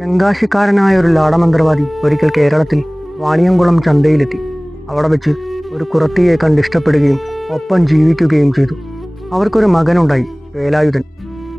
തെങ്കാശിക്കാരനായ ഒരു ലാടമന്ത്രവാദി ഒരിക്കൽ കേരളത്തിൽ വാണിയംകുളം ചന്തയിലെത്തി. അവിടെ വെച്ച് ഒരു കുറത്തിയെ കണ്ട് ഇഷ്ടപ്പെടുകയും ഒപ്പം ജീവിക്കുകയും ചെയ്തു. അവർക്കൊരു മകനുണ്ടായി വേലായുധൻ.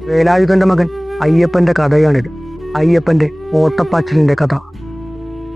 വേലായുധന്റെ മകൻ അയ്യപ്പന്റെ കഥയാണിത്. അയ്യപ്പന്റെ ഓട്ടപ്പാച്ചിലിന്റെ കഥ.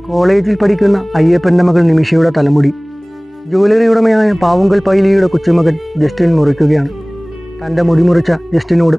കോളേജിൽ പഠിക്കുന്ന അയ്യപ്പന്റെ മകൾ നിമിഷയുടെ തലമുടി. ജുവലറി ഉടമയായ പാവുങ്കൽ പൈലിയുടെ കൊച്ചുമകൻ ജസ്റ്റിൻ മുറിക്കുകയാണ്. തന്റെ മുടി മുറിച്ച ജസ്റ്റിനോട്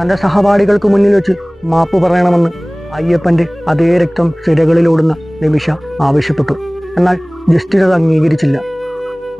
തന്റെ സഹപാഠികൾക്ക് മുന്നിൽ വെച്ച് മാപ്പ് പറയണമെന്ന് അയ്യപ്പന്റെ അതേ രക്തം സിരകളിലോടുന്ന നിമിഷ ആവശ്യപ്പെട്ടു. എന്നാൽ ജസ്റ്റിൻ അത് അംഗീകരിച്ചില്ല.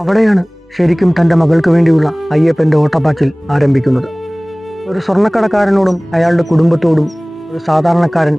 അവിടെയാണ് ശരിക്കും തന്റെ മകൾക്ക് വേണ്ടിയുള്ള അയ്യപ്പന്റെ ഓട്ടപ്പാച്ചിൽ ആരംഭിക്കുന്നത്. ഒരു സ്വർണക്കടക്കാരനോടും അയാളുടെ കുടുംബത്തോടും ഒരു സാധാരണക്കാരൻ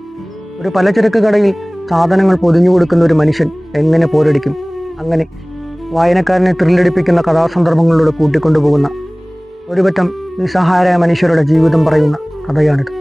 ഒരു പലചരക്ക് കടയിൽ സാധനങ്ങൾ പൊതിഞ്ഞു കൊടുക്കുന്ന ഒരു മനുഷ്യൻ എങ്ങനെ പോരടിക്കും? അങ്ങനെ വായനക്കാരനെ ത്രില്ലടിപ്പിക്കുന്ന കഥാസന്ദർഭങ്ങളിലൂടെ കൂട്ടിക്കൊണ്ടുപോകുന്ന ഒരുപറ്റം നിസ്സഹായരായ മനുഷ്യരുടെ ജീവിതം പറയുന്ന കഥയാണിത്.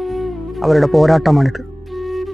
അവരുടെ പോരാട്ടമാണിത്.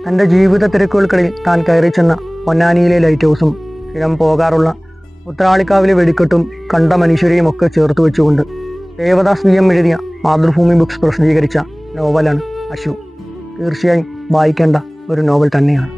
തന്റെ ജീവിത തിരക്കുകൾക്കിടയിൽ താൻ കയറി ചെന്ന പൊന്നാനിയിലെ ലൈറ്റ് ഹൗസും സ്ഥിരം പോകാറുള്ള ഉത്രാളിക്കാവിലെ വെടിക്കെട്ടും കണ്ട മനുഷ്യരെയും ഒക്കെ ചേർത്ത് വെച്ചുകൊണ്ട് ദേവദാസ് വി എം എഴുതിയ മാതൃഭൂമി ബുക്സ് പ്രസിദ്ധീകരിച്ച നോവലാണ് അശു. തീർച്ചയായും വായിക്കേണ്ട ഒരു നോവൽ തന്നെയാണ്.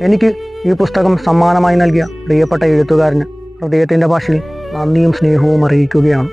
എനിക്ക് ഈ പുസ്തകം സമ്മാനമായി നൽകിയ പ്രിയപ്പെട്ട എഴുത്തുകാരന് ഹൃദയത്തിന്റെ ഭാഷയിൽ നന്ദിയും സ്നേഹവും അറിയിക്കുകയാണ്.